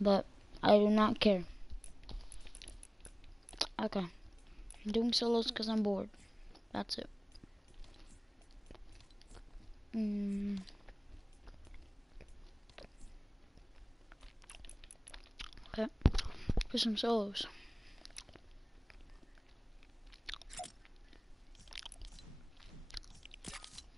but I do not care. Okay. I'm doing solos because I'm bored. That's it. Mm. Okay. For some solos.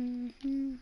Mm-hmm.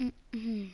Mm-hmm.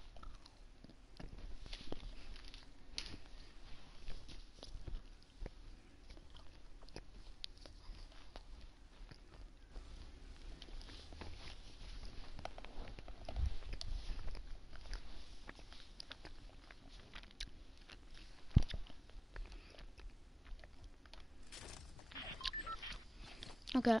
Okay.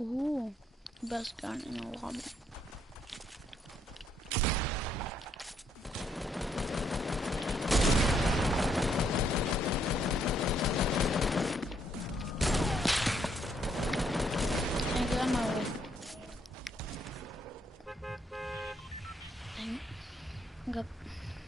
Ooh, best gun in the lobby.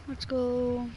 Let's go.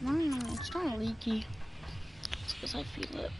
No, no, it's not leaky. Because I feel it.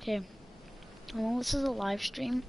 Okay. Well, this is a live stream,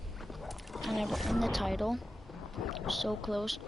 and I put in the title. So close,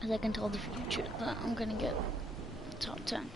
as I can tell the future that I'm gonna get top 10.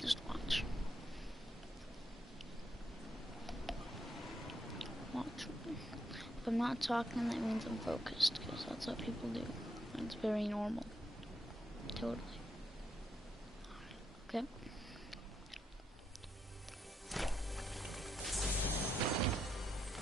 Just watch. Watch. If I'm not talking, that means I'm focused, because that's what people do. It's very normal. Totally. Okay.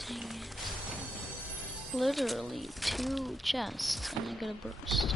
Dang it. Literally two chests, and I get a burst.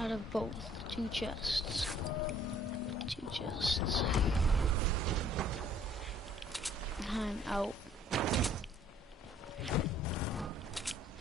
Out of both. Two chests. Two chests. I'm out.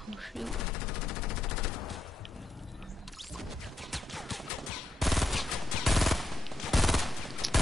Oh shoot.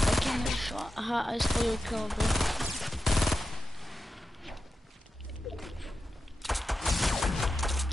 I can't shot. Aha, I stole your kill.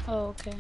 Oh, okay.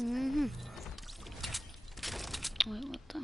Mm-hmm. Wait, what the?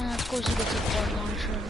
And of course he gets a quad launcher.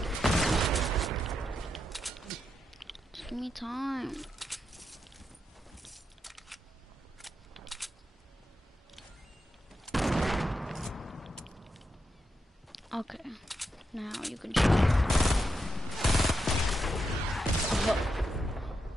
Give me time. Okay, now you can shoot.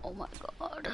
Oh my god.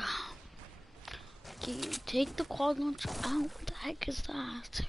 You take the quad launcher out? What the heck is that?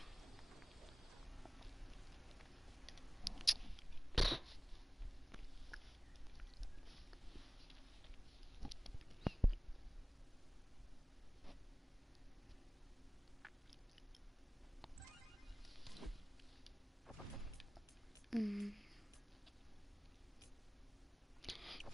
Mm.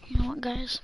You know what, guys?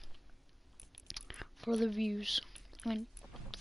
For the views, I mean,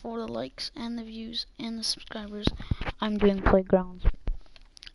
for the likes and the views and the subscribers, I'm doing playgrounds.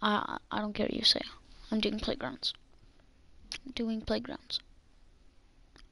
I I don't care what you say. I'm doing playgrounds. Doing playgrounds.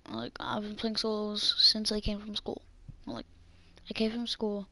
Like I've been playing solos since I came from school. Like I came from school.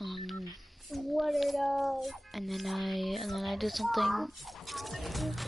Um, What are those? and then I and then I did something.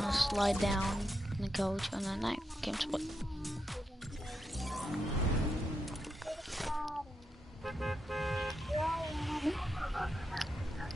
I slide down on the couch, and then I came to play.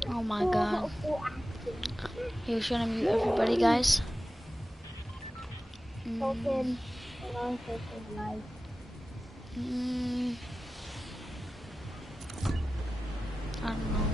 Oh my god. You should I mute everybody, guys? Mm. Mm, I don't know.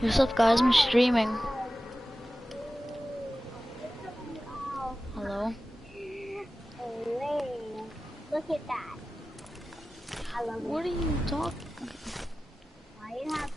What's up, guys? I'm streaming. Hello. Look at that. I love What it. are you talking? Why you have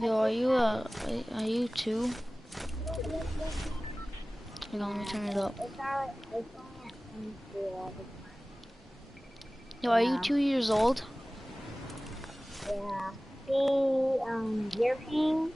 Yo, are you uh, are- are you two? Hang on, let me turn it up. It's not. It's only at 24 all the Yo, are you two years old? Yeah. See, um, your ping.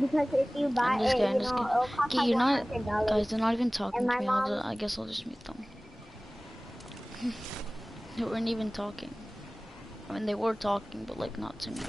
Because if you buy it, kidding, you know, it'll cost Okay, you're not, guys, they're not even talking to me. Mom- I guess I'll just mute them. they weren't even talking. I mean, they were talking, but like not to me.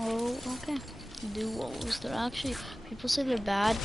Oh, okay. Do Duos. They're actually, people say they're bad,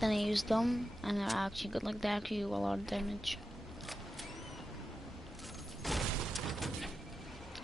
then I use them, and they're actually good. Like, they actually do a lot of damage.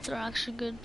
They're actually good.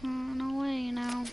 Hmm, no way now.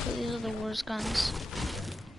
Okay, worst guns.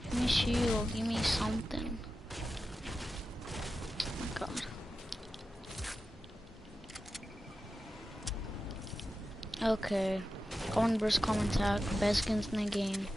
Give me shield, give me something. Oh my god. Okay. Common burst, common attack, best skins in the game.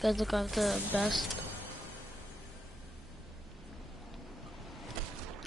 Guys, look at the best.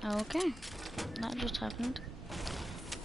Okay. That just happened.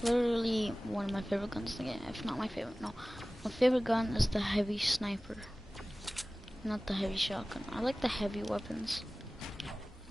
Literally one of my favorite guns in the game. If not my favorite, no. My favorite gun is the heavy sniper. Not the heavy shotgun. I like the heavy weapons.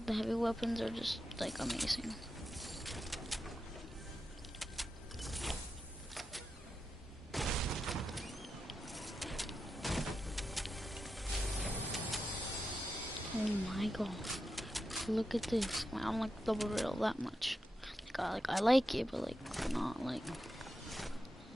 The heavy weapons are just like amazing. Oh my god. Look at this. I don't like double barrel that much. Like I like I like it, but like not like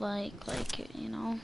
like like it, you know.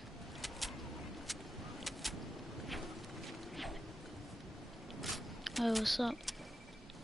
Hey, what's up?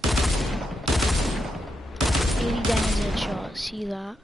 80 damage headshot. See that?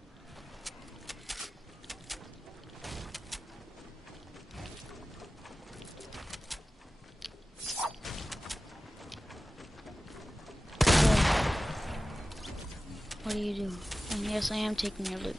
What do you do? And yes, I am taking your loot.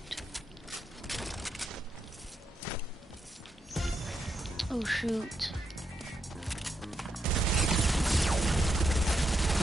Oh shoot.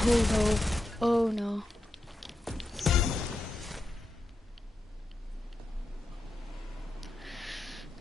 Oh no. Oh no.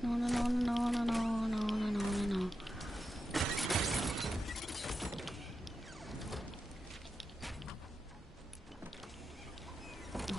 No no no no no no no no no no no.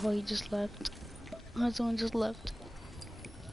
Oh, he just left. Oh, someone just left.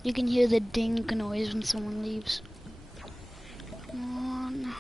You can hear the ding noise when someone leaves. Come on.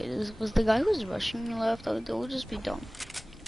Wait, is, was the guy who was rushing me left? That would, that would just be dumb.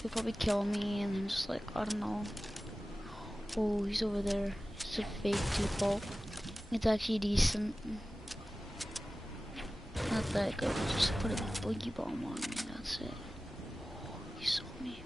He'll probably kill me and then just like, I don't know. Oh, he's over there. It's a fake default. It's actually decent. Not that good. Just put a boogie bomb on me. That's it. He saw me.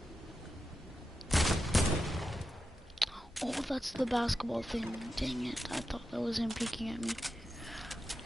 Oh, that's the basketball thing. Dang it. I thought that was him peeking at me.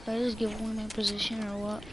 Did I just give away my position or what?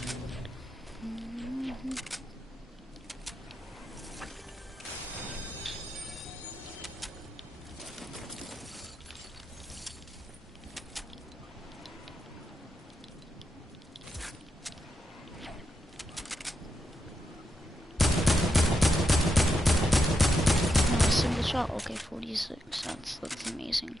Shot. Okay, 46. That's that's amazing.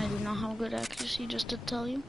I do not have good accuracy, just to tell you.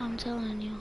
I'm telling you.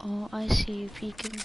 Oh, I see you peeking.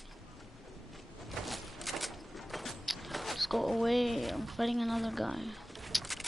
Just go away. I'm fighting another guy.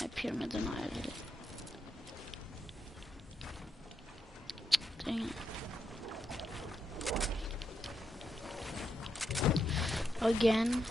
My pyramid denied it. Dang it. Again.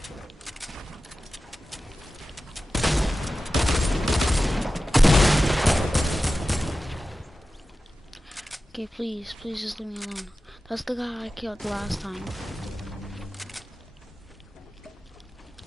Okay, please, please just leave me alone. That's the guy I killed last time.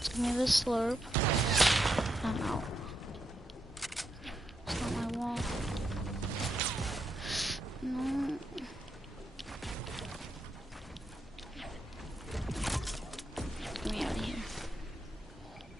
Give me this slurp. I'm out. It's not my wall. No. Get me out of here.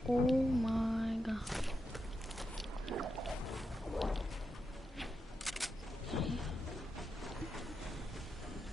Oh my god.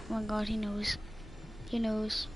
Oh my god, he knows. He knows.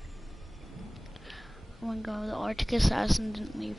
Oh my god, the Arctic assassin didn't leave.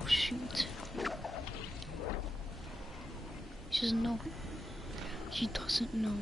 Oh shoot. She doesn't know. She doesn't know.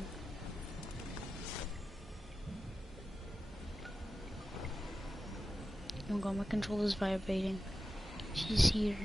Oh my god, my controller's vibrating. She's here.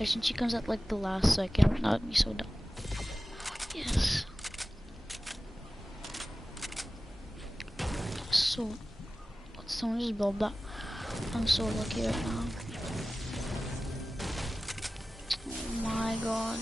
Actually, she comes at like the last second. That would be so dumb. Yes. So, someone just built that. I'm so lucky right now. Oh my god.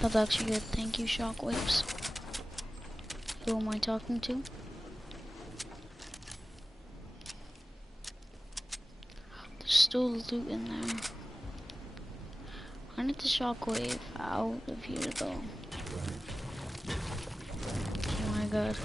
That's actually good. Thank you, Shockwaves. Who am I talking to? There's still loot in there. I need the shockwave out of here though. Oh my god.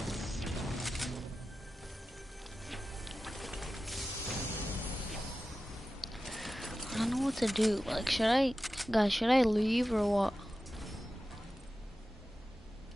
What to do. Like, should I, guys, should I leave or what?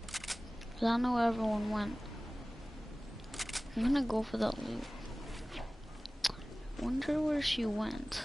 'Cause I know where everyone went. I'm gonna go for that loot. Wonder where she went.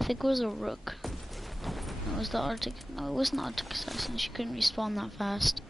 I think it was a rook. It was the Arctic. No, it wasn't Arctic assassin. She couldn't respawn that fast.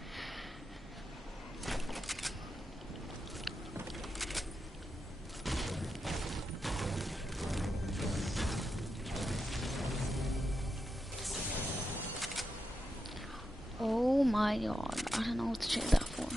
To check that for.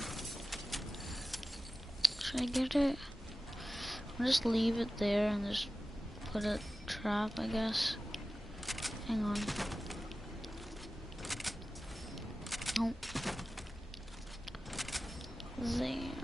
Should I get it? I'll just leave it there and just put a trap, I guess. Hang on. Oh. There.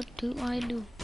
What do I do?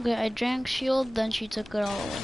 Okay, I drank shield, then she took it all away.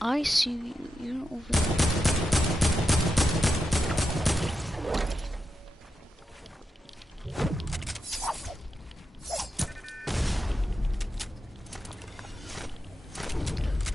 I see you. You're over there.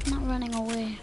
I'm not running away.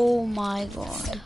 Oh my god.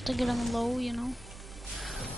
Just to get him low, you know.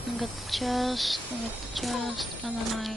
And get the chest, and get the chest, and then I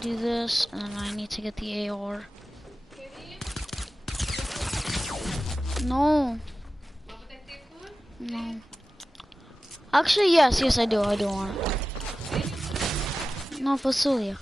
do this, and then I need to get the AR. No. No. Actually, yes, yes, I do. I do want it. No, Fasulia.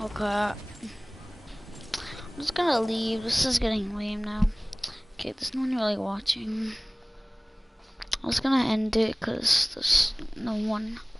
Okay. I'm just gonna leave. This is getting lame now. Okay, there's no one really watching. I was gonna end it because there's no one.